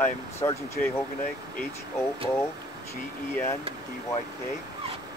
I'm Sergeant Jay Hoogendyk, H-O-O-G-E-N-D-Y-K.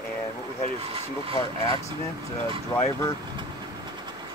And what we had is a single car accident. Uh, driver,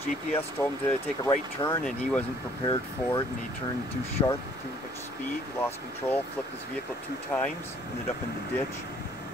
GPS told him to take a right turn and he wasn't prepared for it and he turned too sharp, too much speed, lost control, flipped his vehicle two times, ended up in the ditch.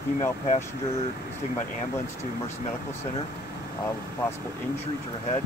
Female passenger was taken by ambulance to Mercy Medical Center uh, with possible injury to her head.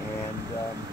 And um,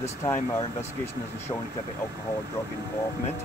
this time our investigation doesn't show any type of alcohol or drug involvement.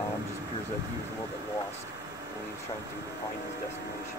Um, just appears that he was a little bit lost when he was trying to find his destination.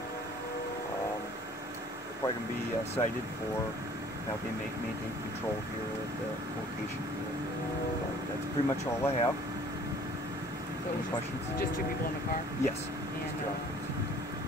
Um, we're probably going to be uh, cited for helping ma- maintain control here at the location. But that's pretty much all I have. So Any was questions? just, just two people in the car? Yes. And, uh, uh,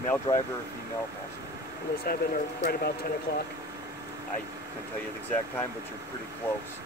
male driver, female passenger. And this happened right about 10 o'clock. I can't tell you the exact time, but you're pretty close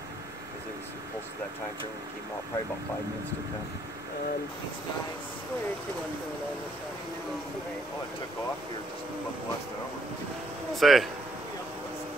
because it was close to that time frame when it came out, probably about five minutes to ten. Um, where too much going on this afternoon tonight. Oh, it took off here just a little less than an hour. Say,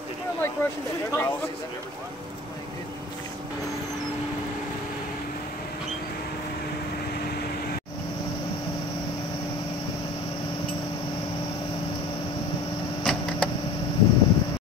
We're like rushing to every Houses and everything.